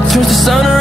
turns to sun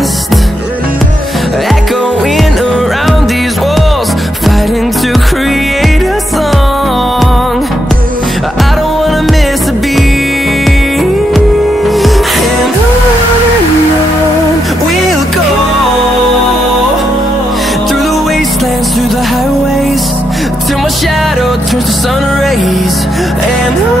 rays And on